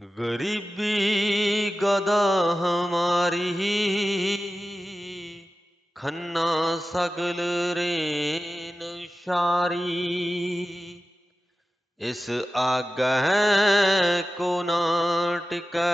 गरीबी गदा हमारी खन्ना सगल रेन शारी इस आगह को ना टिकै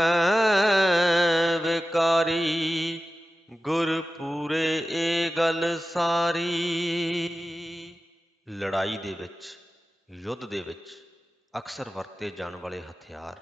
ਵਿਕਾਰੀ ਗੁਰਪੂਰੇ ਇਹ ਗੱਲ ਸਾਰੀ ਲੜਾਈ ਦੇ ਵਿੱਚ ਯੁੱਧ ਦੇ ਵਿੱਚ ਅਕਸਰ ਵਰਤੇ ਜਾਣ ਵਾਲੇ ਹਥਿਆਰ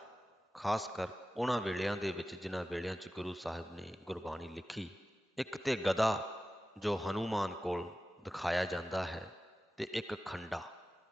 ਖਾਸ ਕਰ ਉਹਨਾਂ ਵੇਲਿਆਂ ਦੇ ਵਿੱਚ ਜਿਨ੍ਹਾਂ ਵੇਲਿਆਂ 'ਚ ਗੁਰੂ ਸਾਹਿਬ ਨੇ ਗੁਰਬਾਣੀ ਲਿਖੀ, ਇੱਕ ਤੇ ਗਦਾ ਜੋ ਹਨੂਮਾਨ ਕੋਲ ਦਿਖਾਇਆ ਜਾਂਦਾ ਹੈ ਤੇ ਇੱਕ ਖੰਡਾ,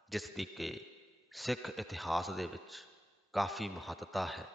ਜਿਸ ਦੀ ਕਿ ਸਿੱਖ ਇਤਿਹਾਸ ਦੇ ਵਿੱਚ ਕਾਫੀ ਮਹੱਤਤਾ ਹੈ।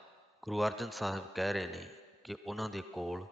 ਗੁਰੂ ਅਰਜਨ ਸਾਹਿਬ ਕਹਿ ਰਹੇ ਨੇ ਕਿ ਉਹਨਾਂ ਦੇ ਕੋਲ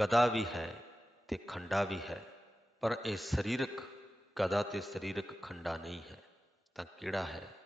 ਗਦਾ ਵੀ ਹੈ ਤੇ ਖੰਡਾ ਵੀ ਹੈ, ਪਰ ਇਹ ਸਰੀਰਕ ਗਦਾ ਤੇ ਸਰੀਰਕ ਖੰਡਾ ਨਹੀਂ ਹੈ। ਤਾਂ ਕਿਹੜਾ ਹੈ?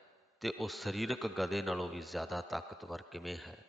ਤੇ ਉਹ ਸਰੀਰਕ ਗਦੇ ਨਾਲੋਂ ਵੀ ਜ਼ਿਆਦਾ ਤਾਕਤਵਰ ਕਿਵੇਂ ਹੈ?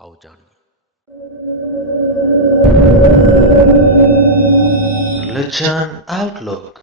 ਆਓ ਜਾਣੀਏ। Religion Outlook.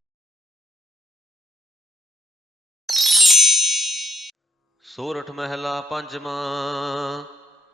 ਸੋਰਠ ਮਹਿਲਾ ਪੰਜਵਾਂ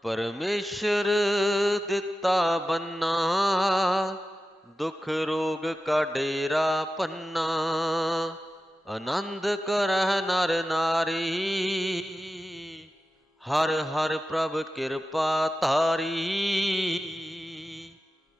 ਪਰਮੇਸ਼ਰ ਦਿੱਤਾ ਬੰਨਾ ਦੁਖ ਰੋਗ ਕਾ ਡੇਰਾ ਪੰਨਾ। ਆਨੰਦ ਕਰਹਿ ਨਰ ਨਾਰੀ, ਹਰ ਹਰ ਪ੍ਰਭ ਕਿਰਪਾ ਧਾਰੀ।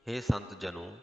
हे ਸੰਤ ਜਨੋ,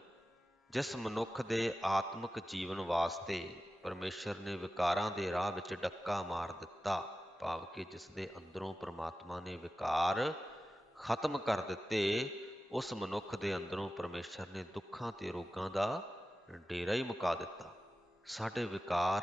ਜਿਸ ਮਨੁੱਖ ਦੇ ਆਤਮਿਕ ਜੀਵਨ ਵਾਸਤੇ ਪਰਮੇਸ਼ਰ ਨੇ ਵਿਕਾਰਾਂ ਦੇ ਰਾਹ ਵਿੱਚ ਡੱਕਾ ਮਾਰ ਦਿੱਤਾ, ਭਾਵ ਕਿ ਜਿਸ ਦੇ ਅੰਦਰੋਂ ਪ੍ਰਮਾਤਮਾ ਨੇ ਵਿਕਾਰ ਖਤਮ ਕਰ ਦਿੱਤੇ, ਉਸ ਮਨੁੱਖ ਦੇ ਅੰਦਰੋਂ ਪਰਮੇਸ਼ਰ ਨੇ ਦੁੱਖਾਂ ਤੇ ਰੋਗਾਂ ਦਾ ਡੇਰਾ ਹੀ ਮੁਕਾ ਦਿੱਤਾ। ਸਾਡੇ ਵਿਕਾਰ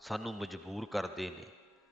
ਸਾਨੂੰ ਮਜਬੂਰ ਕਰਦੇ ਨੇ।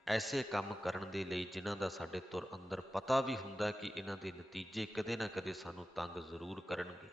ਐਸੇ ਕੰਮ ਕਰਨ ਦੇ ਲਈ ਜਿਨ੍ਹਾਂ ਦਾ ਸਾਡੇ ਤੁਰ ਅੰਦਰ ਪਤਾ ਵੀ ਹੁੰਦਾ ਕਿ ਇਹਨਾਂ ਦੇ ਨਤੀਜੇ ਕਦੇ ਨਾ ਕਦੇ ਸਾਨੂੰ ਤੰਗ ਜ਼ਰੂਰ ਕਰਨਗੇ।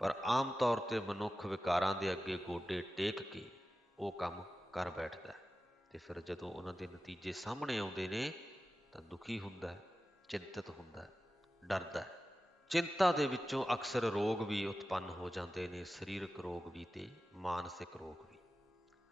ਪਰ ਆਮ ਤੌਰ ਤੇ ਮਨੁੱਖ ਵਿਕਾਰਾਂ ਦੇ ਅੱਗੇ ਗੋਡੇ ਟੇਕ ਕੇ ਉਹ ਕੰਮ ਕਰ ਬੈਠਦਾ ਹੈ ਤੇ ਫਿਰ ਜਦੋਂ ਉਹਨਾਂ ਦੇ ਨਤੀਜੇ ਸਾਹਮਣੇ ਆਉਂਦੇ ਨੇ ਤਾਂ ਦੁਖੀ ਹੁੰਦਾ ਹੈ, ਚਿੰਤਤ ਹੁੰਦਾ ਹੈ, ਡਰਦਾ ਹੈ। ਚਿੰਤਾ ਦੇ ਵਿੱਚੋਂ ਅਕਸਰ ਰੋਗ ਵੀ ਉਤਪੰਨ ਹੋ ਜਾਂਦੇ ਨੇ, ਸਰੀਰਕ ਰੋਗ ਵੀ ਤੇ ਮਾਨਸਿਕ ਰੋਗ ਵੀ।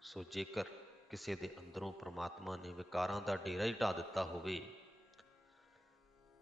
ਸੋ ਜੇਕਰ ਕਿਸੇ ਦੇ ਅੰਦਰੋਂ ਪ੍ਰਮਾਤਮਾ ਨੇ ਵਿਕਾਰਾਂ ਦਾ ਡੇਰਾ ਹੀ ਢਾ ਦਿੱਤਾ ਹੋਵੇ,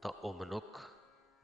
ਤਾਂ ਉਹ ਮਨੁੱਖ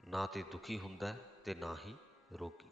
ਨਾ ਤੇ ਦੁਖੀ ਹੁੰਦਾ ਹੈ ਤੇ ਨਾ ਹੀ ਰੋਗੀ।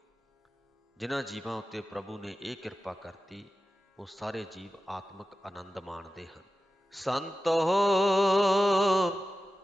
ਜਿਨ੍ਹਾਂ ਜੀਵਾਂ ਉੱਤੇ ਪ੍ਰਭੂ ਨੇ ਇਹ ਕਿਰਪਾ ਕਰਤੀ, ਉਹ ਸਾਰੇ ਜੀਵ ਆਤਮਿਕ ਆਨੰਦ ਮਾਣਦੇ ਹਨ। ਸੰਤੋ,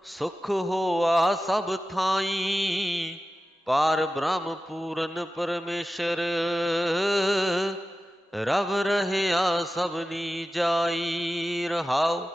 ਸੁਖ ਹੋਆ ਸਭ ਥਾਈ, ਪਾਰ ਬ੍ਰਹਮ ਪੂਰਨ ਪਰਮੇਸ਼ਰ। ਰਵ ਰਹਿਆ ਸਭਨੀ ਜਾਈ ਰਹਾਉ।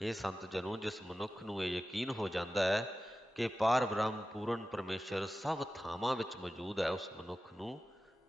ਇਹ ਸੰਤ ਜਨੋ ਜਿਸ ਮਨੁੱਖ ਨੂੰ ਇਹ ਯਕੀਨ ਹੋ ਜਾਂਦਾ ਹੈ ਕਿ ਪਾਰ ਬ੍ਰਹਮ ਪੂਰਨ ਪਰਮੇਸ਼ਰ ਸਭ ਥਾਵਾਂ ਵਿੱਚ ਮੌਜੂਦ ਹੈ, ਉਸ ਮਨੁੱਖ ਨੂੰ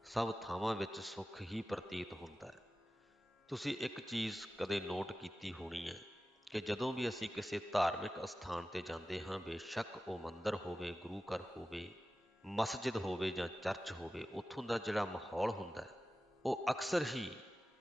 ਸਭ ਥਾਵਾਂ ਵਿੱਚ ਸੁੱਖ ਹੀ ਪ੍ਰਤੀਤ ਹੁੰਦਾ ਹੈ। ਤੁਸੀਂ ਇੱਕ ਚੀਜ਼ ਕਦੇ ਨੋਟ ਕੀਤੀ ਹੋਣੀ ਹੈ ਕਿ ਜਦੋਂ ਵੀ ਅਸੀਂ ਕਿਸੇ ਧਾਰਮਿਕ ਅਸਥਾਨ ਤੇ ਜਾਂਦੇ ਹਾਂ, ਬੇਸ਼ੱਕ ਉਹ ਮੰਦਿਰ ਹੋਵੇ, ਗੁਰੂ ਘਰ ਹੋਵੇ, ਮਸਜਿਦ ਹੋਵੇ ਜਾਂ ਚਰਚ ਹੋਵੇ, ਉੱਥੋਂ ਦਾ ਜਿਹੜਾ ਮਾਹੌਲ ਹੁੰਦਾ ਹੈ ਉਹ ਅਕਸਰ ਹੀ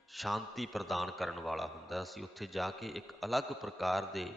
ਸ਼ਾਂਤੀ ਪ੍ਰਦਾਨ ਕਰਨ ਵਾਲਾ ਹੁੰਦਾ ਅਸੀਂ ਉੱਥੇ ਜਾ ਕੇ ਇੱਕ ਅਲੱਗ ਪ੍ਰਕਾਰ ਦੇ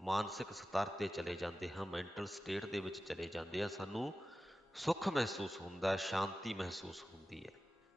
ਮਾਨਸਿਕ ਸਤਰ ਤੇ ਚਲੇ ਜਾਂਦੇ ਹਾਂ, ਮੈਂਟਲ ਸਟੇਟ ਦੇ ਵਿੱਚ ਚਲੇ ਜਾਂਦੇ ਆ ਸਾਨੂੰ ਸੁੱਖ ਮਹਿਸੂਸ ਹੁੰਦਾ ਹੈ ਸ਼ਾਂਤੀ ਮਹਿਸੂਸ ਹੁੰਦੀ ਹੈ।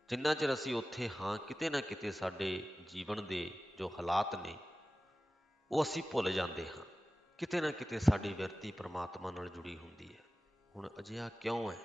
ਜਿੰਨਾ ਚਿਰ ਅਸੀਂ ਉੱਥੇ ਹਾਂ, ਕਿਤੇ ਨਾ ਕਿਤੇ ਸਾਡੇ ਜੀਵਨ ਦੇ ਜੋ ਹਾਲਾਤ ਨੇ, ਉਹ ਅਸੀਂ ਭੁੱਲ ਜਾਂਦੇ ਹਾਂ। ਕਿਤੇ ਨਾ ਕਿਤੇ ਸਾਡੀ ਵਿਰਤੀ ਪ੍ਰਮਾਤਮਾ ਨਾਲ ਜੁੜੀ ਹੁੰਦੀ ਹੈ। ਹੁਣ ਅਜਿਹਾ ਕਿਉਂ ਹੈ?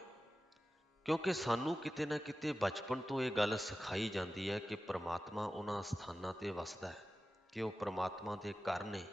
ਕਿਉਂਕਿ ਸਾਨੂੰ ਕਿਤੇ ਨਾ ਕਿਤੇ ਬਚਪਨ ਤੋਂ ਇਹ ਗੱਲ ਸਿਖਾਈ ਜਾਂਦੀ ਹੈ ਕਿ ਪ੍ਰਮਾਤਮਾ ਉਹਨਾਂ ਸਥਾਨਾਂ ਤੇ ਵਸਦਾ ਹੈ, ਕਿ ਉਹ ਪ੍ਰਮਾਤਮਾ ਦੇ ਘਰ ਨੇ,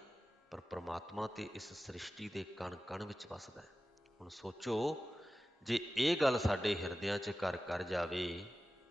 ਪਰ ਪ੍ਰਮਾਤਮਾ ਤੇ ਇਸ ਸ੍ਰਿਸ਼ਟੀ ਦੇ ਕਣ ਕਣ ਵਿੱਚ ਵਸਦਾ ਹੈ। ਹੁਣ ਸੋਚੋ, ਜੇ ਇਹ ਗੱਲ ਸਾਡੇ ਹਿਰਦਿਆਂ 'ਚ ਘਰ ਕਰ ਜਾਵੇ,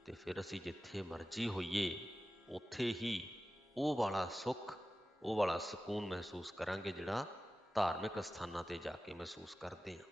ਤੇ ਫਿਰ ਅਸੀਂ ਜਿੱਥੇ ਮਰਜ਼ੀ ਹੋਈਏ, ਉੱਥੇ ਹੀ ਉਹ ਵਾਲਾ ਸੁੱਖ, ਉਹ ਵਾਲਾ ਸਕੂਨ ਮਹਿਸੂਸ ਕਰਾਂਗੇ ਜਿਹੜਾ ਧਾਰਮਿਕ ਸਥਾਨਾਂ ਤੇ ਜਾ ਕੇ ਮਹਿਸੂਸ ਕਰਦੇ ਹਾਂ।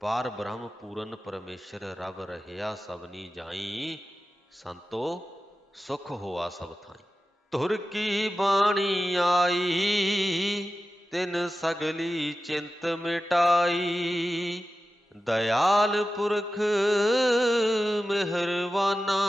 ਪਾਰ ਬ੍ਰਹਮ ਪੂਰਨ ਪਰਮੇਸ਼ਰ ਰਵ ਰਹਿਆ ਸਭਨੀ ਜਾਈ, ਸੰਤੋ ਸੁਖ ਹੋਆ ਸਭ ਥਾਈ। ਤੁਰ ਕੀ ਬਾਣੀ ਆਈ, ਤਿਨ ਸਗਲੀ ਚਿੰਤ ਮਿਟਾਈ। ਦਇਆਲ ਪੁਰਖ ਮਿਹਰਵਾਨਾ,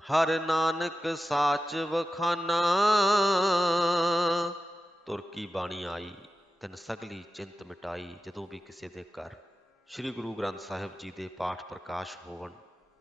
ਹਰ ਨਾਨਕ ਸਾਚ ਵਖਾਨਾ। ਤੁਰ ਕੀ ਬਾਣੀ ਆਈ ਤਿੰਨ ਸਗਲੀ ਚਿੰਤ ਮਿਟਾਈ ਜਦੋਂ ਵੀ ਕਿਸੇ ਦੇ ਘਰ ਸ੍ਰੀ ਗੁਰੂ ਗ੍ਰੰਥ ਸਾਹਿਬ ਜੀ ਦੇ ਪਾਠ ਪ੍ਰਕਾਸ਼ ਹੋਵਣ,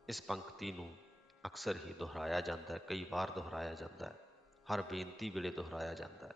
ਇਸ ਪੰਕਤੀ ਨੂੰ ਅਕਸਰ ਹੀ ਦੁਹਰਾਇਆ ਜਾਂਦਾ ਹੈ, ਕਈ ਵਾਰ ਦੁਹਰਾਇਆ ਜਾਂਦਾ ਹੈ, ਹਰ ਬੇਨਤੀ ਵੇਲੇ ਦੁਹਰਾਇਆ ਜਾਂਦਾ ਹੈ।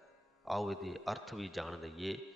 ਆਓ ਇਹਦੇ ਅਰਥ ਵੀ ਜਾਣ ਲਈਏ।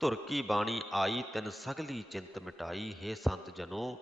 ਧੁਰ ਕੀ ਬਾਣੀ ਆਈ ਤਿੰਨ ਸਗਲੀ ਚਿੰਤ ਮਿਟਾਈ, ਹੈ ਸੰਤ ਜਨੋ,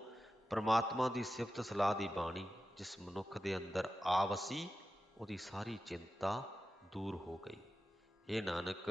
ਪ੍ਰਮਾਤਮਾ ਦੀ ਸਿਫਤ ਸਲਾਹ ਦੀ ਬਾਣੀ, ਜਿਸ ਮਨੁੱਖ ਦੇ ਅੰਦਰ ਆ ਵਸੀ, ਉਹਦੀ ਸਾਰੀ ਚਿੰਤਾ ਦੂਰ ਹੋ ਗਈ। ਇਹ ਨਾਨਕ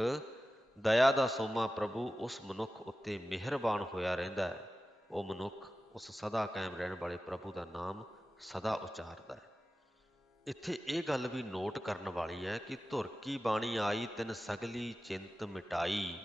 ਦਇਆ ਦਾ ਸੋਮਾ ਪ੍ਰਭੂ ਉਸ ਮਨੁੱਖ ਉੱਤੇ ਮਿਹਰਬਾਨ ਹੋਇਆ ਰਹਿੰਦਾ ਹੈ। ਉਹ ਮਨੁੱਖ ਉਸ ਸਦਾ ਕਾਇਮ ਰਹਿਣ ਵਾਲੇ ਪ੍ਰਭੂ ਦਾ ਨਾਮ ਸਦਾ ਉਚਾਰਦਾ ਹੈ। ਇੱਥੇ ਇਹ ਗੱਲ ਵੀ ਨੋਟ ਕਰਨ ਵਾਲੀ ਹੈ ਕਿ ਧੁਰ ਕੀ ਬਾਣੀ ਆਈ, ਤਿੰਨ ਸਗਲੀ ਚਿੰਤ ਮਿਟਾਈ।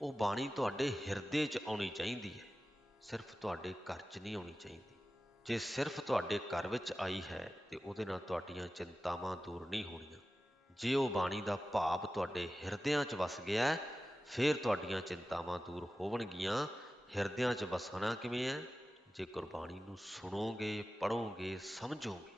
ਉਹ ਬਾਣੀ ਤੁਹਾਡੇ ਹਿਰਦੇ 'ਚ ਆਉਣੀ ਚਾਹੀਦੀ ਹੈ। ਸਿਰਫ ਤੁਹਾਡੇ ਘਰ 'ਚ ਨਹੀਂ ਆਉਣੀ ਚਾਹੀਦੀ। ਜੇ ਸਿਰਫ ਤੁਹਾਡੇ ਘਰ ਵਿੱਚ ਆਈ ਹੈ ਤੇ ਉਹਦੇ ਨਾਲ ਤੁਹਾਡੀਆਂ ਚਿੰਤਾਵਾਂ ਦੂਰ ਨਹੀਂ ਹੋਣੀਆਂ। ਜੇ ਉਹ ਬਾਣੀ ਦਾ ਭਾਵ ਤੁਹਾਡੇ ਹਿਰਦਿਆਂ 'ਚ ਵਸ ਗਿਆ ਫਿਰ ਤੁਹਾਡੀਆਂ ਚਿੰਤਾਵਾਂ ਦੂਰ ਹੋਵਣਗੀਆਂ। ਹਿਰਦਿਆਂ 'ਚ ਵਸਣਾ ਕਿਵੇਂ ਹੈ? ਜੇ ਗੁਰਬਾਣੀ ਨੂੰ ਸੁਣੋਗੇ ਪੜੋਗੇ ਸਮਝੋਗੇ।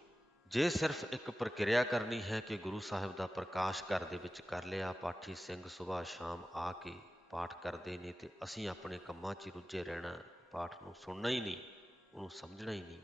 ਜੇ ਸਿਰਫ ਇੱਕ ਪ੍ਰਕਿਰਿਆ ਕਰਨੀ ਹੈ ਕਿ ਗੁਰੂ ਸਾਹਿਬ ਦਾ ਪ੍ਰਕਾਸ਼ ਘਰ ਦੇ ਵਿੱਚ ਕਰ ਲਿਆ, ਪਾਠੀ ਸਿੰਘ ਸਵੇਰ ਸ਼ਾਮ ਆ ਕੇ ਪਾਠ ਕਰਦੇ ਨੇ ਤੇ ਅਸੀਂ ਆਪਣੇ ਕੰਮਾਂ 'ਚ ਹੀ ਰੁੱਝੇ ਰਹਿਣਾ, ਪਾਠ ਨੂੰ ਸੁਣਨਾ ਹੀ ਨਹੀਂ, ਉਹਨੂੰ ਸਮਝਣਾ ਹੀ ਨਹੀਂ,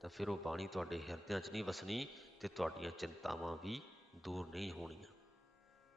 ਤਾਂ ਫਿਰ ਉਹ ਬਾਣੀ ਤੁਹਾਡੇ ਹਿਰਦਿਆਂ 'ਚ ਨਹੀਂ ਵਸਣੀ ਤੇ ਤੁਹਾਡੀਆਂ ਚਿੰਤਾਵਾਂ ਵੀ ਦੂਰ ਨਹੀਂ ਹੋਣੀਆਂ।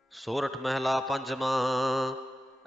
ਸੋਰਠ ਮਹਿਲਾ ਪੰਜਵਾਂ,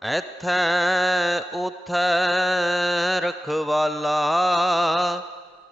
ਐਥੈ ਉਥੈ ਰਖਵਾਲਾ,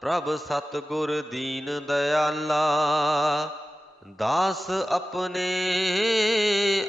ਪ੍ਰਭ ਸਤਗੁਰ ਦੀਨ ਦਇਆਲਾ ਦਾਸ ਆਪਣੇ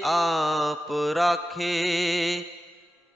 ਆਪ ਰਾਖੇ,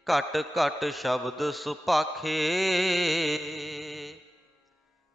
ਘਟ ਘਟ ਸ਼ਬਦ ਸੁਪਾਖੇ।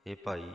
ਇਹ ਭਾਈ,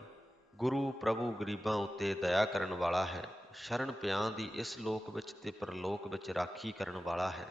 ਗੁਰੂ ਪ੍ਰਭੂ ਗਰੀਬਾਂ ਉੱਤੇ ਦਇਆ ਕਰਨ ਵਾਲਾ ਹੈ। ਸ਼ਰਨ ਪਿਆਂ ਦੀ ਇਸ ਲੋਕ ਵਿੱਚ ਤੇ ਪਰਲੋਕ ਵਿੱਚ ਰਾਖੀ ਕਰਨ ਵਾਲਾ ਹੈ।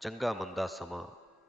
ਚੰਗਾ ਮੰਦਾ ਸਮਾਂ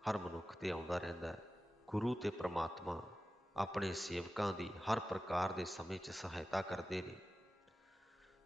ਹਰ ਮਨੁੱਖ ਤੇ ਆਉਂਦਾ ਰਹਿੰਦਾ ਹੈ। ਗੁਰੂ ਤੇ ਪ੍ਰਮਾਤਮਾ ਆਪਣੇ ਸੇਵਕਾਂ ਦੀ ਹਰ ਪ੍ਰਕਾਰ ਦੇ ਸਮੇਂ 'ਚ ਸਹਾਇਤਾ ਕਰਦੇ ਨੇ।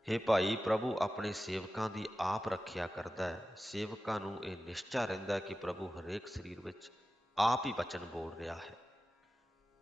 ਹੇ ਭਾਈ, ਪ੍ਰਭੂ ਆਪਣੇ ਸੇਵਕਾਂ ਦੀ ਆਪ ਰੱਖਿਆ ਕਰਦਾ ਹੈ। ਸੇਵਕਾਂ ਨੂੰ ਇਹ ਨਿਸ਼ਚਾ ਰਹਿੰਦਾ ਕਿ ਪ੍ਰਭੂ ਹਰੇਕ ਸਰੀਰ ਵਿੱਚ ਆਪ ਹੀ ਬਚਨ ਬੋਲ ਰਿਹਾ ਹੈ।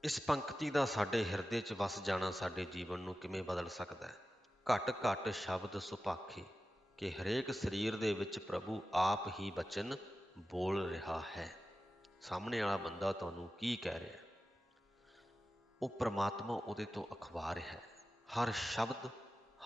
ਇਸ ਪੰਕਤੀ ਦਾ ਸਾਡੇ ਹਿਰਦੇ 'ਚ ਵਸ ਜਾਣਾ ਸਾਡੇ ਜੀਵਨ ਨੂੰ ਕਿਵੇਂ ਬਦਲ ਸਕਦਾ ਹੈ? ਘਟ ਘਟ ਸ਼ਬਦ ਸੁਪਾਖੇ ਕਿ ਹਰੇਕ ਸਰੀਰ ਦੇ ਵਿੱਚ ਪ੍ਰਭੂ ਆਪ ਹੀ ਬਚਨ ਬੋਲ ਰਿਹਾ ਹੈ। ਸਾਹਮਣੇ ਵਾਲਾ ਬੰਦਾ ਤੁਹਾਨੂੰ ਕੀ ਕਹਿ ਰਿਹਾ ਹੈ? ਉਹ ਪ੍ਰਮਾਤਮਾ ਉਹਦੇ ਤੋਂ ਅਖਬਾਰ ਹੈ। ਹਰ ਸ਼ਬਦ,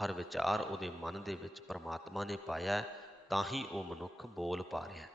ਹਰ ਵਿਚਾਰ ਉਹਦੇ ਮਨ ਦੇ ਵਿੱਚ ਪ੍ਰਮਾਤਮਾ ਨੇ ਪਾਇਆ ਤਾਂ ਹੀ ਉਹ ਮਨੁੱਖ ਬੋਲ ਪਾ ਰਿਹਾ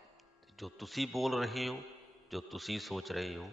ਜੋ ਤੁਸੀਂ ਬੋਲ ਰਹੇ ਹੋ, ਜੋ ਤੁਸੀਂ ਸੋਚ ਰਹੇ ਹੋ,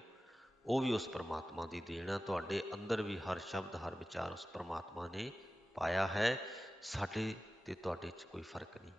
ਉਹ ਵੀ ਉਸ ਪ੍ਰਮਾਤਮਾ ਦੀ ਦੇਣ ਹੈ। ਤੁਹਾਡੇ ਅੰਦਰ ਵੀ ਹਰ ਸ਼ਬਦ, ਹਰ ਵਿਚਾਰ ਉਸ ਪ੍ਰਮਾਤਮਾ ਨੇ ਪਾਇਆ ਹੈ, ਸਾਡੇ ਤੇ ਤੁਹਾਡੇ 'ਚ ਕੋਈ ਫ਼ਰਕ ਨਹੀਂ।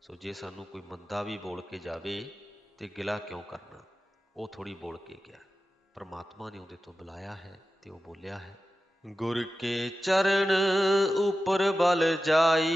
ਸੋ ਜੇ ਸਾਨੂੰ ਕੋਈ ਮੰਦਾ ਵੀ ਬੋਲ ਕੇ ਜਾਵੇ ਤੇ ਗਿਲਾ ਕਿਉਂ ਕਰਨਾ? ਉਹ ਥੋੜੀ ਬੋਲ ਕੇ ਗਿਆ। ਪਰਮਾਤਮਾ ਨੇ ਉਹਦੇ ਤੋਂ ਬੁਲਾਇਆ ਹੈ ਤੇ ਉਹ ਬੋਲਿਆ ਹੈ, ਗੁਰ ਕੇ ਚਰਨ ਉਪਰ ਬਲ ਜਾਈ,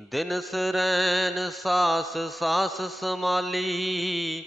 ਦਿਨ ਸਰੈਨ ਸਾਸ ਸਾਸ ਸਮਾਲੀ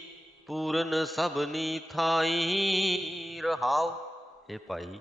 ਪੂਰਨ ਸਭਨੀ ਥਾਈ ਰਹਾਉ। ਇਹ ਭਾਈ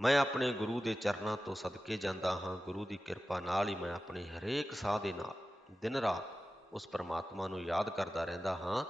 ਮੈਂ ਆਪਣੇ ਗੁਰੂ ਦੇ ਚਰਨਾਂ ਤੋਂ ਸਦਕੇ ਜਾਂਦਾ ਹਾਂ। ਗੁਰੂ ਦੀ ਕਿਰਪਾ ਨਾਲ ਹੀ ਮੈਂ ਆਪਣੇ ਹਰੇਕ ਸਾਹ ਦੇ ਨਾਲ ਦਿਨ ਰਾਤ ਉਸ ਪਰਮਾਤਮਾ ਨੂੰ ਯਾਦ ਕਰਦਾ ਰਹਿੰਦਾ ਹਾਂ,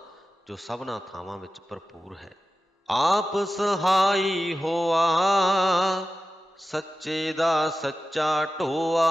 ਜੋ ਸਭਨਾ ਥਾਵਾਂ ਵਿੱਚ ਭਰਪੂਰ ਹੈ। ਆਪ ਸਹਾਈ ਹੋਆ, ਸੱਚੇ ਦਾ ਸੱਚਾ ਢੋਆ,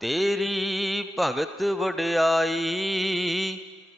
ਤੇਰੀ ਭਗਤ ਵਡਿਆਈ,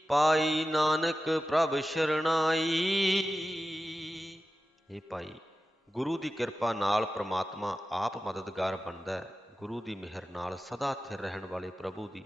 ਪਾਈ ਨਾਨਕ ਪ੍ਰਭ ਸ਼ਰਣਾਈ। ਇਹ ਭਾਈ ਗੁਰੂ ਦੀ ਕਿਰਪਾ ਨਾਲ ਪ੍ਰਮਾਤਮਾ ਆਪ ਮਦਦਗਾਰ ਬਣਦਾ ਹੈ। ਗੁਰੂ ਦੀ ਮਿਹਰ ਨਾਲ ਸਦਾ ਥਿਰ ਰਹਿਣ ਵਾਲੇ ਪ੍ਰਭੂ ਦੀ,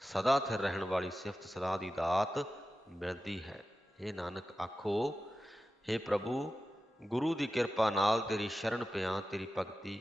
ਸਦਾ ਥਿਰ ਰਹਿਣ ਵਾਲੀ ਸਿਫਤ ਸਲਾਹ ਦੀ ਦਾਤ ਮਿਲਦੀ ਹੈ। ਇਹ ਨਾਨਕ ਆਖੋ हे ਪ੍ਰਭੂ, ਗੁਰੂ ਦੀ ਕਿਰਪਾ ਨਾਲ ਤੇਰੀ ਸ਼ਰਨ ਪਿਆ, ਤੇਰੀ ਭਗਤੀ,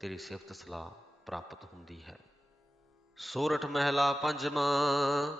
ਤੇਰੀ ਸਿਫਤ ਸਲਾਹ ਪ੍ਰਾਪਤ ਹੁੰਦੀ ਹੈ। ਸੋਰਠ ਮਹਿਲਾ ਪੰਜਵਾਂ,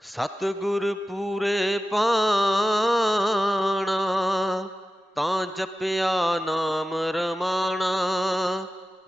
ਸਤਿਗੁਰ ਪੂਰੇ ਪਾਣਾ। ਤਾਂ ਜਪਿਆ ਨਾਮ ਰਮਾਣਾ।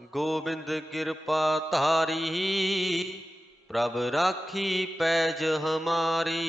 ਗੋਬਿੰਦ ਕਿਰਪਾ ਧਾਰੀ, ਪ੍ਰਭ ਰਾਖੀ ਪੈਜ ਹਮਾਰੀ।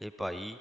ਇਹ ਭਾਈ,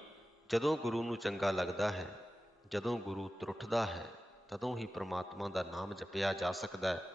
ਜਦੋਂ ਗੁਰੂ ਨੂੰ ਚੰਗਾ ਲੱਗਦਾ ਹੈ, ਜਦੋਂ ਗੁਰੂ ਤਰੁੱਠਦਾ ਹੈ, ਤਦੋਂ ਹੀ ਪ੍ਰਮਾਤਮਾ ਦਾ ਨਾਮ ਜਪਿਆ ਜਾ ਸਕਦਾ ਹੈ।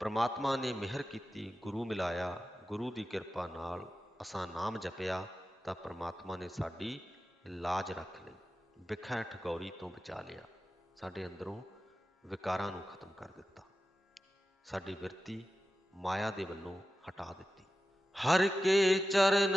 ਪ੍ਰਮਾਤਮਾ ਨੇ ਮਿਹਰ ਕੀਤੀ, ਗੁਰੂ ਮਿਲਾਇਆ, ਗੁਰੂ ਦੀ ਕਿਰਪਾ ਨਾਲ ਅਸਾਂ ਨਾਮ ਜਪਿਆ, ਤਾਂ ਪ੍ਰਮਾਤਮਾ ਨੇ ਸਾਡੀ ਲਾਜ ਰੱਖ ਲਈ। ਵਿਖੈ ਠਗੌਰੀ ਤੋਂ ਬਚਾ ਲਿਆ, ਸਾਡੇ ਅੰਦਰੋਂ ਵਿਕਾਰਾਂ ਨੂੰ ਖਤਮ ਕਰ ਦਿੱਤਾ। ਸਾਡੀ ਬਿਰਤੀ ਮਾਇਆ ਦੇ ਵੱਲੋਂ ਹਟਾ ਦਿੱਤੀ। ਹਰ ਕੇ ਚਰਨ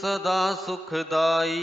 ਸਦਾ ਸੁਖਦਾਈ,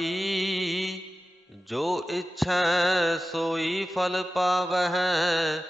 ਜੋ ਇੱਛੈ ਸੋਈ ਫਲ ਪਾਵਹਿ,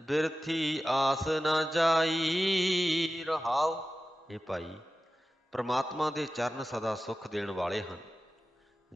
ਬਿਰਥੀ ਆਸ ਨਾ ਜਾਈ। ਰਹਾਉ ਇਹ ਭਾਈ, ਪ੍ਰਮਾਤਮਾ ਦੇ ਚਰਨ ਸਦਾ ਸੁਖ ਦੇਣ ਵਾਲੇ ਹਨ।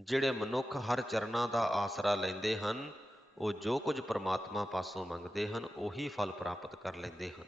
ਜਿਹੜੇ ਮਨੁੱਖ ਹਰ ਚਰਨਾਂ ਦਾ ਆਸਰਾ ਲੈਂਦੇ ਹਨ, ਉਹ ਜੋ ਕੁਝ ਪ੍ਰਮਾਤਮਾ ਪਾਸੋਂ ਮੰਗਦੇ ਹਨ, ਉਹੀ ਫਲ ਪ੍ਰਾਪਤ ਕਰ ਲੈਂਦੇ ਹਨ।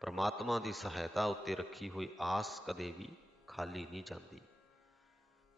ਪ੍ਰਮਾਤਮਾ ਦੀ ਸਹਾਇਤਾ ਉੱਤੇ ਰੱਖੀ ਹੋਈ ਆਸ ਕਦੇ ਵੀ ਖਾਲੀ ਨਹੀਂ ਜਾਂਦੀ।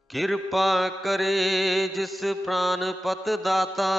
ਕਿਰਪਾ ਕਰੇ ਜਿਸ ਪ੍ਰਾਨ ਪਤ ਦਾਤਾ,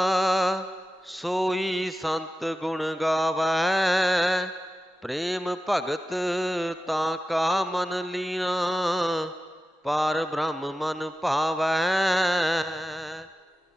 ਸੋਈ ਸੰਤ ਗੁਣ ਗਾਵੈ। ਪ੍ਰੇਮ ਭਗਤ ਤਾਂ ਕਾ ਮਨ ਲੀਨਾ ਪਾਰ ਬ੍ਰਹਮ ਮਨ ਭਾਵੈ।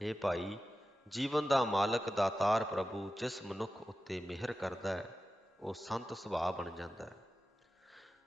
ਇਹ ਭਾਈ, ਜੀਵਨ ਦਾ ਮਾਲਕ ਦਾਤਾਰ ਪ੍ਰਭੂ ਜਿਸ ਮਨੁੱਖ ਉੱਤੇ ਮਿਹਰ ਕਰਦਾ ਹੈ, ਉਹ ਸੰਤ ਸੁਭਾਅ ਬਣ ਜਾਂਦਾ ਹੈ।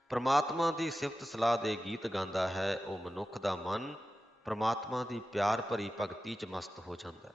ਪ੍ਰਮਾਤਮਾ ਦੀ ਸਿਫਤ ਸਲਾਹ ਦੇ ਗੀਤ ਗਾਉਂਦਾ ਹੈ, ਉਹ ਮਨੁੱਖ ਦਾ ਮਨ ਪ੍ਰਮਾਤਮਾ ਦੀ ਪਿਆਰ ਭਰੀ ਭਗਤੀ 'ਚ ਮਸਤ ਹੋ ਜਾਂਦਾ ਹੈ।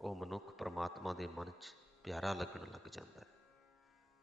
ਉਹ ਮਨੁੱਖ ਪ੍ਰਮਾਤਮਾ ਦੇ ਮਨ 'ਚ ਪਿਆਰਾ ਲੱਗਣ ਲੱਗ ਜਾਂਦਾ ਹੈ।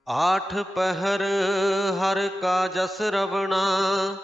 ਆਠ ਪਹਿਰ ਹਰ ਕਾ ਜਸ ਰਵਣਾ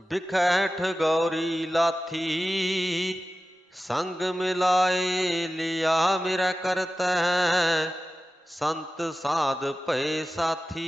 ਬਿਖੈਠ ਗੌਰੀ ਲਾਥੀ, ਸੰਗ ਮਿਲਾਏ ਲਿਆ ਮੇਰਾ ਕਰਤਾ, ਸੰਤ ਸਾਧ ਭਏ ਸਾਥੀ।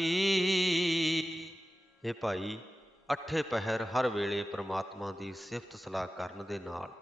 ਇਹ ਭਾਈ ਅੱਠੇ ਪਹਿਰ ਹਰ ਵੇਲੇ ਪ੍ਰਮਾਤਮਾ ਦੀ ਸਿਫਤ ਸਲਾਹ ਕਰਨ ਦੇ ਨਾਲ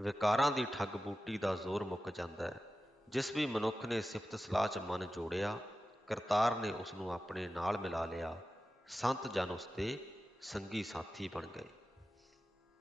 ਵਿਕਾਰਾਂ ਦੀ ਠੱਗ ਬੂਟੀ ਦਾ ਜ਼ੋਰ ਮੁੱਕ ਜਾਂਦਾ ਹੈ। ਜਿਸ ਵੀ ਮਨੁੱਖ ਨੇ ਸਿਫਤ ਸਲਾਹ 'ਚ ਮਨ ਜੋੜਿਆ, ਕਰਤਾਰ ਨੇ ਉਸ ਨੂੰ ਆਪਣੇ ਨਾਲ ਮਿਲਾ ਲਿਆ। ਸੰਤ ਜਨ ਉਸ ਦੇ ਸੰਗੀ ਸਾਥੀ ਬਣ ਗਏ।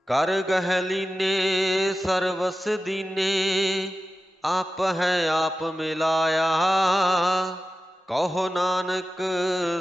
ਕਰ ਗਹਿ ਲੀਨੇ ਸਰਵਸ ਦੀਨੇ, ਆਪ ਹੈ ਆਪ ਮਿਲਾਇਆ। ਕਹੋ ਨਾਨਕ,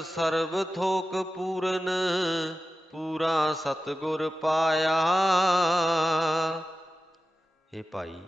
ਸਰਬ ਥੋਕ ਪੂਰਨ, ਪੂਰਾ ਸਤਗੁਰ ਪਾਇਆ। हे ਭਾਈ,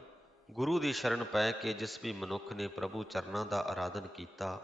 ਗੁਰੂ ਦੀ ਸ਼ਰਨ ਪੈ ਕੇ ਜਿਸ ਵੀ ਮਨੁੱਖ ਨੇ ਪ੍ਰਭੂ ਚਰਨਾਂ ਦਾ ਆਰਾਧਨ ਕੀਤਾ,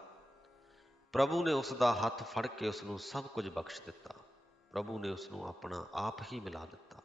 ਪ੍ਰਭੂ ਨੇ ਉਸ ਦਾ ਹੱਥ ਫੜ ਕੇ ਉਸ ਨੂੰ ਸਭ ਕੁਝ ਬਖਸ਼ ਦਿੱਤਾ। ਪ੍ਰਭੂ ਨੇ ਉਸ ਨੂੰ ਆਪਣਾ ਆਪ ਹੀ ਮਿਲਾ ਦਿੱਤਾ।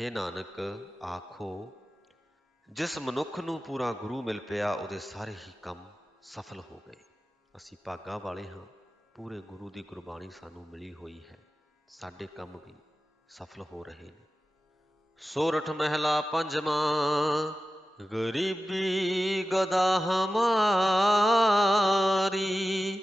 हे ਨਾਨਕ, ਆਖੋ, ਜਿਸ ਮਨੁੱਖ ਨੂੰ ਪੂਰਾ ਗੁਰੂ ਮਿਲ ਪਿਆ, ਉਹਦੇ ਸਾਰੇ ਹੀ ਕੰਮ ਸਫਲ ਹੋ ਗਏ। ਅਸੀਂ ਭਾਗਾ ਵਾਲੇ ਹਾਂ। ਪੂਰੇ ਗੁਰੂ ਦੀ ਗੁਰਬਾਣੀ ਸਾਨੂੰ ਮਿਲੀ ਹੋਈ ਹੈ। ਸਾਡੇ ਕੰਮ ਵੀ ਸਫਲ ਹੋ ਰਹੇ ਨੇ। ਸੋਰਠ ਮਹਿਲਾ ਪੰਜਵਾਂ, ਗਰੀਬੀ ਗਦਾ ਹਮਾਰੀ।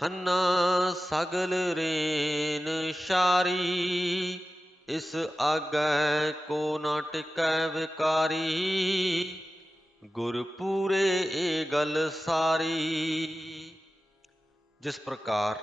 ਖੰਨਾ ਸਗਲ ਰੇਨ ਸ਼ਾਰੀ, ਇਸ ਆਗੈ ਕੋ ਨਾ ਟਿਕੈ ਵਿਕਾਰੀ। ਗੁਰ ਪੂਰੇ ਇਹ ਗੱਲ ਸਾਰੀ। ਜਿਸ ਪ੍ਰਕਾਰ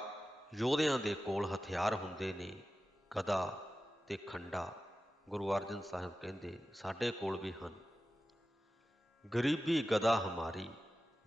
ਯੋਧਿਆਂ ਦੇ ਕੋਲ ਹਥਿਆਰ ਹੁੰਦੇ ਨੇ ਗਦਾ ਤੇ ਖੰਡਾ, ਗੁਰੂ ਅਰਜਨ ਸਾਹਿਬ ਕਹਿੰਦੇ, ਸਾਡੇ ਕੋਲ ਵੀ ਹਨ। ਗਰੀਬੀ ਗਦਾ ਹਮਾਰੀ,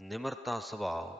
ਨਿਮਰਤਾ ਸੁਭਾਅ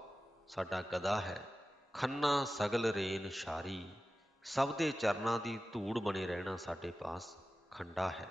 ਸਾਡਾ ਗਦਾ ਹੈ। ਖੰਨਾ ਸਗਲ ਰੇਨ ਸ਼ਾਰੀ, ਸਭ ਦੇ ਚਰਨਾਂ ਦੀ ਧੂੜ ਬਣੇ ਰਹਿਣਾ ਸਾਡੇ ਪਾਸ ਖੰਡਾ ਹੈ।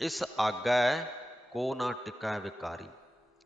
ਇਸ ਆਗਾ ਕੋ ਨਾ ਟਿਕੈ ਵਿਕਾਰੀ,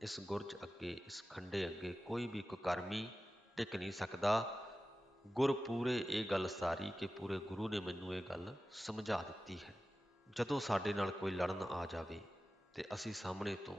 ਇਸ ਗੁਰਜ ਅੱਗੇ, ਇਸ ਖੰਡੇ ਅੱਗੇ ਕੋਈ ਵੀ ਕੁਕਰਮੀ ਟਿਕ ਨਹੀਂ ਸਕਦਾ। ਗੁਰ ਪੂਰੇ ਇਹ ਗੱਲ ਸਾਰੀ ਕਿ ਪੂਰੇ ਗੁਰੂ ਨੇ ਮੈਨੂੰ ਇਹ ਗੱਲ ਸਮਝਾ ਦਿੱਤੀ ਹੈ। ਜਦੋਂ ਸਾਡੇ ਨਾਲ ਕੋਈ ਲੜਨ ਆ ਜਾਵੇ ਤੇ ਅਸੀਂ ਸਾਹਮਣੇ ਤੋਂ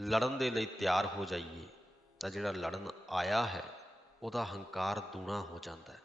ਲੜਨ ਦੇ ਲਈ ਤਿਆਰ ਹੋ ਜਾਈਏ, ਤਾਂ ਜਿਹੜਾ ਲੜਨ ਆਇਆ ਹੈ ਉਹਦਾ ਹੰਕਾਰ ਦੂਣਾ ਹੋ ਜਾਂਦਾ ਹੈ।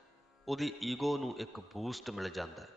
ਉਹਦੀ ਈਗੋ ਨੂੰ ਇੱਕ ਬੂਸਟ ਮਿਲ ਜਾਂਦਾ ਹੈ।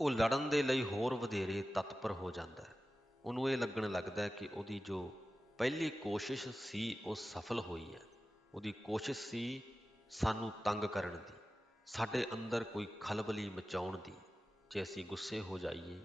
ਉਹ ਲੜਨ ਦੇ ਲਈ ਹੋਰ ਵਧੇਰੇ ਤਤਪਰ ਹੋ ਜਾਂਦਾ ਹੈ। ਉਹਨੂੰ ਇਹ ਲੱਗਣ ਲੱਗਦਾ ਹੈ ਕਿ ਉਹਦੀ ਜੋ ਪਹਿਲੀ ਕੋਸ਼ਿਸ਼ ਸੀ, ਉਹ ਸਫਲ ਹੋਈ ਹੈ। ਉਹਦੀ ਕੋਸ਼ਿਸ਼ ਸੀ ਸਾਨੂੰ ਤੰਗ ਕਰਨ ਦੀ, ਸਾਡੇ ਅੰਦਰ ਕੋਈ ਖਲਬਲੀ ਮਚਾਉਣ ਦੀ, ਜੇ ਅਸੀਂ ਗੁੱਸੇ ਹੋ ਜਾਈਏ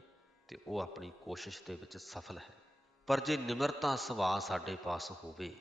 ਤੇ ਉਹ ਆਪਣੀ ਕੋਸ਼ਿਸ਼ ਦੇ ਵਿੱਚ ਸਫਲ ਹੈ। ਪਰ ਜੇ ਨਿਮਰਤਾ ਸੁਭਾਅ ਸਾਡੇ ਪਾਸ ਹੋਵੇ,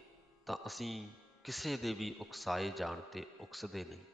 ਤਾਂ ਅਸੀਂ ਕਿਸੇ ਦੇ ਵੀ ਉਕਸਾਏ ਜਾਣ ਤੇ ਉਕਸਦੇ ਨਹੀਂ।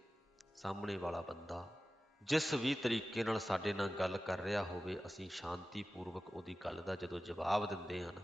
ਸਾਹਮਣੇ ਵਾਲਾ ਬੰਦਾ, ਜਿਸ ਵੀ ਤਰੀਕੇ ਨਾਲ ਸਾਡੇ ਨਾਲ ਗੱਲ ਕਰ ਰਿਹਾ ਹੋਵੇ, ਅਸੀਂ ਸ਼ਾਂਤੀ ਪੂਰਵਕ ਉਹਦੀ ਗੱਲ ਦਾ ਜਦੋਂ ਜਵਾਬ ਦਿੰਦੇ ਹਾਂ ਨਾ,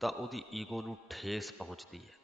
ਤਾਂ ਉਹਦੀ ਈਗੋ ਨੂੰ ਠੇਸ ਪਹੁੰਚਦੀ ਹੈ।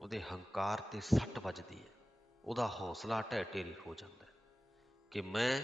ਉਹਦੇ ਹੰਕਾਰ ਤੇ ਸੱਟ ਵੱਜਦੀ ਹੈ। ਉਹਦਾ ਹੌਸਲਾ ਢਹਿ ਢੇਰੀ ਹੋ ਜਾਂਦਾ ਹੈ ਕਿ ਮੈਂ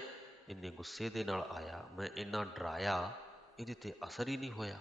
ਇੰਨੇ ਗੁੱਸੇ ਦੇ ਨਾਲ ਆਇਆ, ਮੈਂ ਇੰਨਾ ਡਰਾਇਆ, ਇਹਦੇ ਤੇ ਅਸਰ ਹੀ ਨਹੀਂ ਹੋਇਆ।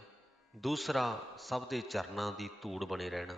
ਦੂਸਰਾ, ਸਭ ਦੇ ਚਰਨਾਂ ਦੀ ਧੂੜ ਬਣੇ ਰਹਿਣਾ,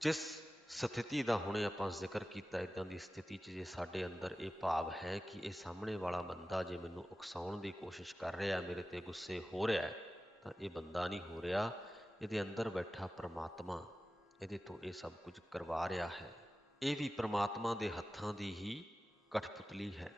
ਜਿਸ ਸਥਿਤੀ ਦਾ ਹੁਣੇ ਆਪਾਂ ਜ਼ਿਕਰ ਕੀਤਾ ਇਦਾਂ ਦੀ ਸਥਿਤੀ 'ਚ ਜੇ ਸਾਡੇ ਅੰਦਰ ਇਹ ਭਾਵ ਹੈ ਕਿ ਇਹ ਸਾਹਮਣੇ ਵਾਲਾ ਬੰਦਾ ਜੇ ਮੈਨੂੰ ਉਕਸਾਉਣ ਦੀ ਕੋਸ਼ਿਸ਼ ਕਰ ਰਿਹਾ, ਮੇਰੇ ਤੇ ਗੁੱਸੇ ਹੋ ਰਿਹਾ ਤਾਂ ਇਹ ਬੰਦਾ ਨਹੀਂ ਹੋ ਰਿਹਾ। ਇਹਦੇ ਅੰਦਰ ਬੈਠਾ ਪ੍ਰਮਾਤਮਾ, ਇਹਦੇ ਤੋਂ ਇਹ ਸਭ ਕੁਝ ਕਰਵਾ ਰਿਹਾ ਹੈ। ਇਹ ਵੀ ਪ੍ਰਮਾਤਮਾ ਦੇ ਹੱਥਾਂ ਦੀ ਹੀ ਕਠਪੁਤਲੀ ਹੈ।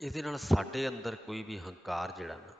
ਇਹਦੇ ਨਾਲ ਸਾਡੇ ਅੰਦਰ ਕੋਈ ਵੀ ਹੰਕਾਰ ਜਿਹੜਾ ਨਾ,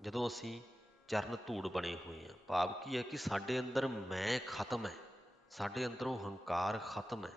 ਜਦੋਂ ਅਸੀਂ ਚਰਨ ਧੂੜ ਬਣੇ ਹੋਏ ਆ ਭਾਵ ਕੀ ਹੈ ਕਿ ਸਾਡੇ ਅੰਦਰ ਮੈਂ ਖਤਮ ਹੈ। ਸਾਡੇ ਅੰਦਰੋਂ ਹੰਕਾਰ ਖਤਮ ਹੈ।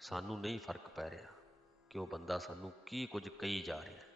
ਸਾਨੂੰ ਨਹੀਂ ਫ਼ਰਕ ਪੈ ਰਿਹਾ ਕਿ ਉਹ ਬੰਦਾ ਸਾਨੂੰ ਕੀ ਕੁਝ ਕਹੀ ਜਾ ਰਿਹਾ ਹੈ,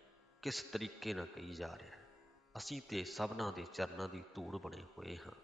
ਕਿਸ ਤਰੀਕੇ ਨਾਲ ਕਹੀ ਜਾ ਰਿਹਾ ਹੈ। ਅਸੀਂ ਤੇ ਸਭਨਾਂ ਦੇ ਚਰਨਾਂ ਦੀ ਧੂੜ ਬਣੇ ਹੋਏ ਹਾਂ।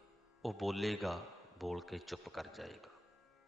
ਉਹ ਬੋਲੇਗਾ, ਬੋਲ ਕੇ ਚੁੱਪ ਕਰ ਜਾਏਗਾ।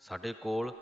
ਸਾਡੇ ਕੋਲ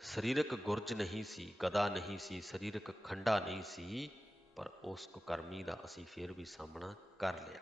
ਸਰੀਰਕ ਗੁਰਜ ਨਹੀਂ ਸੀ, ਗਦਾ ਨਹੀਂ ਸੀ, ਸਰੀਰਕ ਖੰਡਾ ਨਹੀਂ ਸੀ, ਪਰ ਉਸ ਕੁਕਰਮੀ ਦਾ ਅਸੀਂ ਫੇਰ ਵੀ ਸਾਹਮਣਾ ਕਰ ਲਿਆ।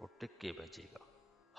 ਉਹ ਟਿੱਕੇ ਬੈਜੇਗਾ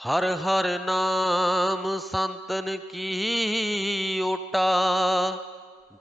ਹਰ ਹਰ ਨਾਮ ਸੰਤਨ ਕੀ ਓਟਾ,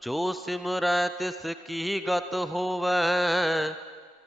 ਜੋ ਸਿਮਰੈ ਤਿਸ ਕੀ ਗਤ ਹੋਵੈ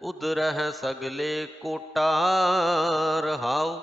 ਉਦਰਹਿ ਸਗਲੇ ਕੋਟਾ ਰਹਾਉ।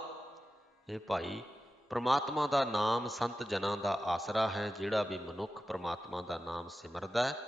ਇਹ ਭਾਈ, ਪ੍ਰਮਾਤਮਾ ਦਾ ਨਾਮ ਸੰਤ ਜਨਾਂ ਦਾ ਆਸਰਾ ਹੈ, ਜਿਹੜਾ ਵੀ ਮਨੁੱਖ ਪ੍ਰਮਾਤਮਾ ਦਾ ਨਾਮ ਸਿਮਰਦਾ ਹੈ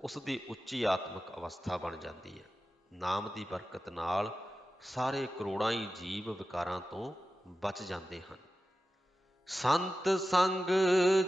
ਉਸ ਦੀ ਉੱਚੀ ਆਤਮਿਕ ਅਵਸਥਾ ਬਣ ਜਾਂਦੀ ਹੈ। ਨਾਮ ਦੀ ਬਰਕਤ ਨਾਲ ਸਾਰੇ ਕਰੋੜਾਂ ਹੀ ਜੀਵ ਵਿਕਾਰਾਂ ਤੋਂ ਬਚ ਜਾਂਦੇ ਹਨ। ਸੰਤ ਸੰਗ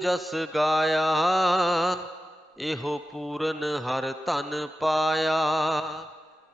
ਜਸ ਗਾਇਆ, ਇਹੋ ਪੂਰਨ ਹਰ ਧਨ ਪਾਇਆ।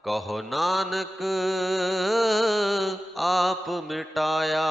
ਕਹੋ ਨਾਨਕ, ਆਪ ਮਿਟਾਇਆ।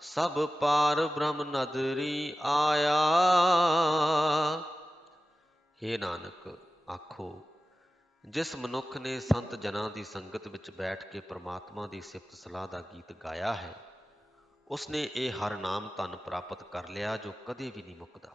ਸਭ ਪਾਰ ਬ੍ਰਹਮ ਨਦਰੀ ਆਇਆ। हे ਨਾਨਕ, ਆਖੋ ਜਿਸ ਮਨੁੱਖ ਨੇ ਸੰਤ ਜਨਾਂ ਦੀ ਸੰਗਤ ਵਿੱਚ ਬੈਠ ਕੇ ਪ੍ਰਮਾਤਮਾ ਦੀ ਸਿਫਤ ਸਲਾਹ ਦਾ ਗੀਤ ਗਾਇਆ ਹੈ, ਉਸਨੇ ਇਹ ਹਰ ਨਾਮ ਧਨ ਪ੍ਰਾਪਤ ਕਰ ਲਿਆ ਜੋ ਕਦੇ ਵੀ ਨਹੀਂ ਮੁੱਕਦਾ।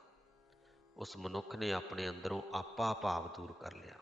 ਉਸ ਮਨੁੱਖ ਨੇ ਆਪਣੇ ਅੰਦਰੋਂ ਆਪਾ ਭਾਵ ਦੂਰ ਕਰ ਲਿਆ।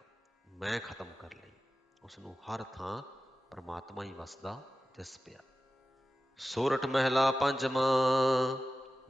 ਮੈਂ ਖਤਮ ਕਰ ਲਈ। ਉਸ ਨੂੰ ਹਰ ਥਾਂ ਪ੍ਰਮਾਤਮਾ ਹੀ ਵਸਦਾ ਦਿਸ ਪਿਆ। ਸੋਰਠ ਮਹਿਲਾ ਪੰਜਵਾਂ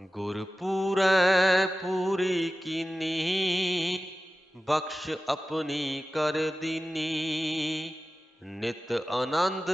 ਗੁਰ ਪੂਰੈ ਪੂਰੀ ਕੀਨੀ ਬਖਸ਼ ਆਪਣੀ ਕਰ ਦੀਨੀ। ਨਿਤ ਆਨੰਦ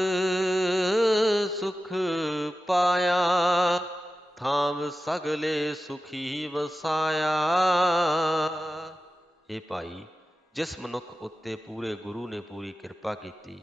ਸੁਖ ਪਾਇਆ, ਥਾਮ ਸਗਲੇ ਸੁਖੀ ਵਸਾਇਆ। ਇਹ ਭਾਈ, ਜਿਸ ਮਨੁੱਖ ਉੱਤੇ ਪੂਰੇ ਗੁਰੂ ਨੇ ਪੂਰੀ ਕਿਰਪਾ ਕੀਤੀ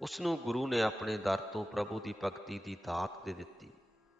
ਉਸ ਨੂੰ ਗੁਰੂ ਨੇ ਆਪਣੇ ਦਰ ਤੋਂ ਪ੍ਰਭੂ ਦੀ ਭਗਤੀ ਦੀ ਦਾਤ ਦੇ ਦਿੱਤੀ।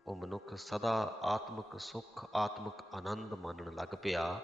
ਉਹ ਮਨੁੱਖ ਸਦਾ ਆਤਮਿਕ ਸੁਖ, ਆਤਮਿਕ ਆਨੰਦ ਮਾਣਨ ਲੱਗ ਪਿਆ।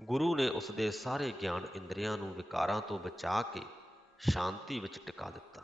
ਗੁਰੂ ਨੇ ਉਸ ਦੇ ਸਾਰੇ ਗਿਆਨ ਇੰਦਰੀਆਂ ਨੂੰ ਵਿਕਾਰਾਂ ਤੋਂ ਬਚਾ ਕੇ ਸ਼ਾਂਤੀ ਵਿੱਚ ਟਿਕਾ ਦਿੱਤਾ।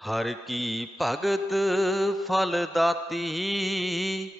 ਹਰ ਕੀ ਭਗਤ ਫਲ ਦਾਤੀ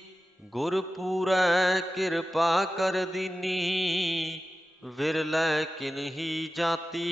ਗੁਰ ਪੂਰੈ ਕਿਰਪਾ ਕਰ ਦੀਨੀ, ਵਿਰਲੇ ਕਿਨਹੀ ਜਾਤੀ,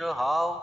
ਰਹਾਉ।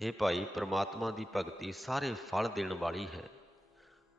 ਇਹ ਭਾਈ, ਪ੍ਰਮਾਤਮਾ ਦੀ ਭਗਤੀ ਸਾਰੇ ਫਲ ਦੇਣ ਵਾਲੀ ਹੈ।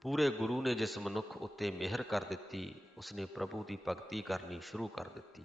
ਪੂਰੇ ਗੁਰੂ ਨੇ ਜਿਸ ਮਨੁੱਖ ਉੱਤੇ ਮਿਹਰ ਕਰ ਦਿੱਤੀ, ਉਸਨੇ ਪ੍ਰਭੂ ਦੀ ਭਗਤੀ ਕਰਨੀ ਸ਼ੁਰੂ ਕਰ ਦਿੱਤੀ।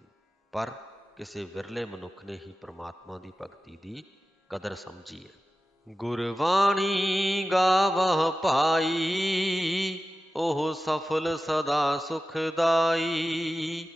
ਪਰ ਕਿਸੇ ਵਿਰਲੇ ਮਨੁੱਖ ਨੇ ਹੀ ਪ੍ਰਮਾਤਮਾ ਦੀ ਭਗਤੀ ਦੀ ਕਦਰ ਸਮਝੀ ਹੈ। ਗੁਰਬਾਣੀ ਗਾਵਹ ਪਾਈ, ਉਹ ਸਫਲ ਸਦਾ ਸੁਖਦਾਈ।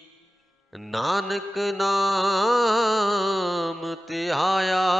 ਨਾਨਕ ਨਾਮ ਧਿਆਇਆ,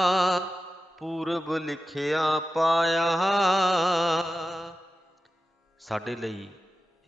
ਪੂਰਬ ਲਿਖਿਆ ਪਾਇਆ। ਸਾਡੇ ਲਈ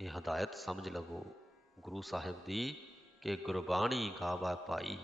ਇਹ ਹਦਾਇਤ ਸਮਝ ਲਵੋ, ਗੁਰੂ ਸਾਹਿਬ ਦੀ ਕਿ ਗੁਰਬਾਣੀ ਗਾਵਾ ਭਾਈ।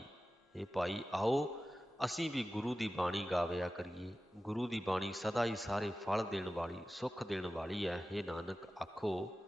ਇਹ ਭਾਈ, ਆਓ ਅਸੀਂ ਵੀ ਗੁਰੂ ਦੀ ਬਾਣੀ ਗਾਵਿਆ ਕਰੀਏ। ਗੁਰੂ ਦੀ ਬਾਣੀ ਸਦਾ ਹੀ ਸਾਰੇ ਫਲ ਦੇਣ ਵਾਲੀ, ਸੁੱਖ ਦੇਣ ਵਾਲੀ ਹੈ। हे ਨਾਨਕ, ਆਖੋ,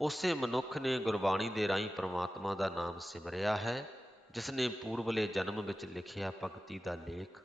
ਉਸੇ ਮਨੁੱਖ ਨੇ ਗੁਰਬਾਣੀ ਦੇ ਰਾਹੀਂ ਪ੍ਰਮਾਤਮਾ ਦਾ ਨਾਮ ਸਿਮਰਿਆ ਹੈ ਜਿਸ ਨੇ ਪੂਰਬਲੇ ਜਨਮ ਵਿੱਚ ਲਿਖਿਆ ਭਗਤੀ ਦਾ ਲੇਖ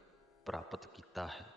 ਪ੍ਰਾਪਤ ਕੀਤਾ ਹੈ।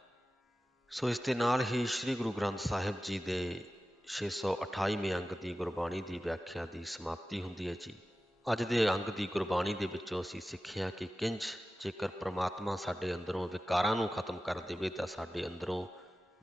ਸੋ ਇਸ ਦੇ ਨਾਲ ਹੀ ਸ੍ਰੀ ਗੁਰੂ ਗ੍ਰੰਥ ਸਾਹਿਬ ਜੀ ਦੇ 628ਵੇਂ ਅੰਗ ਦੀ ਗੁਰਬਾਣੀ ਦੀ ਵਿਆਖਿਆ ਦੀ ਸਮਾਪਤੀ ਹੁੰਦੀ ਹੈ ਜੀ। ਅੱਜ ਦੇ ਅੰਗ ਦੀ ਗੁਰਬਾਣੀ ਦੇ ਵਿੱਚੋਂ ਅਸੀਂ ਸਿੱਖਿਆ ਕਿ ਕਿੰਜ ਜੇਕਰ ਪ੍ਰਮਾਤਮਾ ਸਾਡੇ ਅੰਦਰੋਂ ਵਿਕਾਰਾਂ ਨੂੰ ਖਤਮ ਕਰ ਦੇਵੇ ਤਾਂ ਸਾਡੇ ਅੰਦਰੋਂ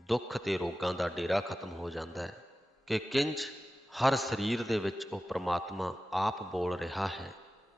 ਦੁੱਖ ਤੇ ਰੋਗਾਂ ਦਾ ਡੇਰਾ ਖਤਮ ਹੋ ਜਾਂਦਾ ਹੈ ਕਿ ਕਿੰਜ ਹਰ ਸਰੀਰ ਦੇ ਵਿੱਚ ਉਹ ਪ੍ਰਮਾਤਮਾ ਆਪ ਬੋਲ ਰਿਹਾ ਹੈ।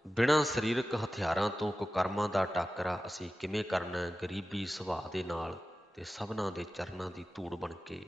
ਬਿਨਾਂ ਸਰੀਰਕ ਹਥਿਆਰਾਂ ਤੋਂ ਕੁਕਰਮਾਂ ਦਾ ਟਾਕਰਾ ਅਸੀਂ ਕਿਵੇਂ ਕਰਨਾ ਹੈ? ਗਰੀਬੀ ਸੁਭਾਅ ਦੇ ਨਾਲ ਤੇ ਸਭਨਾਂ ਦੇ ਚਰਨਾਂ ਦੀ ਧੂੜ ਬਣ ਕੇ।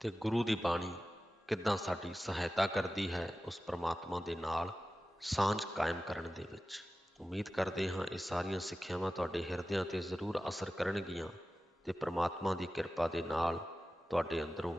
ਤੇ ਗੁਰੂ ਦੀ ਬਾਣੀ ਕਿੱਦਾਂ ਸਾਡੀ ਸਹਾਇਤਾ ਕਰਦੀ ਹੈ, ਉਸ ਪ੍ਰਮਾਤਮਾ ਦੇ ਨਾਲ ਸਾਂਝ ਕਾਇਮ ਕਰਨ ਦੇ ਵਿੱਚ। ਉਮੀਦ ਕਰਦੇ ਹਾਂ ਇਹ ਸਾਰੀਆਂ ਸਿੱਖਿਆਵਾਂ ਤੁਹਾਡੇ ਹਿਰਦਿਆਂ ਤੇ ਜ਼ਰੂਰ ਅਸਰ ਕਰਨਗੀਆਂ ਤੇ ਪ੍ਰਮਾਤਮਾ ਦੀ ਕਿਰਪਾ ਦੇ ਨਾਲ ਤੁਹਾਡੇ ਅੰਦਰੋਂ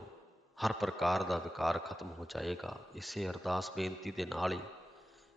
ਹਰ ਪ੍ਰਕਾਰ ਦਾ ਵਿਕਾਰ ਖਤਮ ਹੋ ਜਾਏਗਾ। ਇਸੇ ਅਰਦਾਸ ਬੇਨਤੀ ਦੇ ਨਾਲ ਹੀ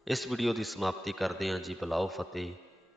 ਇਸ ਵੀਡੀਓ ਦੀ ਸਮਾਪਤੀ ਕਰਦੇ ਹਾਂ ਜੀ। ਬਲਾਓ ਫਤਿਹ।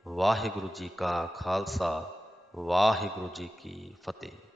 ਵਾਹਿਗੁਰੂ ਜੀ ਕਾ ਖਾਲਸਾ, ਵਾਹਿਗੁਰੂ ਜੀ ਕੀ ਫਤਿਹ।